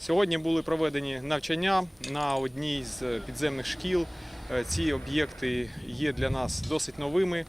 Сьогодні були проведені навчання на одній з підземних шкіл. Е, Ці об'єкти є для нас досить новими.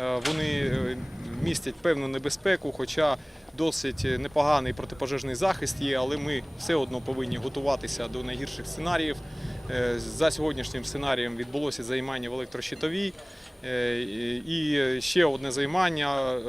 Е, Вони е, містять певну небезпеку, хоча досить непоганий протипожежний захист є, але ми все одно повинні готуватися до найгірших сценаріїв. Е, За сьогоднішнім сценарієм відбулося займання в електрощитовій. Е, І ще одне займання е,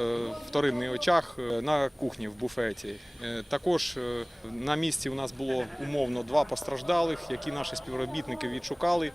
вторинний очах е, на кухні в буфеті. Е, Також е, на місці у нас було умовно два постраждалих, які наші співробітники відшукали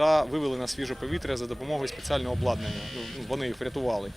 та вивели на свіже повітря за допомогою спеціального обладнання. Ну, Вони їх врятували.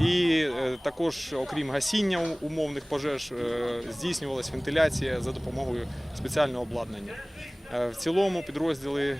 І е, також, окрім гасіння умовних пожеж, е, здійснювалася вентиляція за допомогою спеціального обладнання. Е, В цілому підрозділи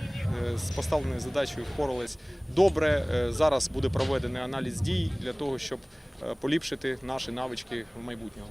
з поставленою задачею впорались добре. Зараз буде проведений аналіз дій для того, щоб поліпшити наші навички в майбутньому.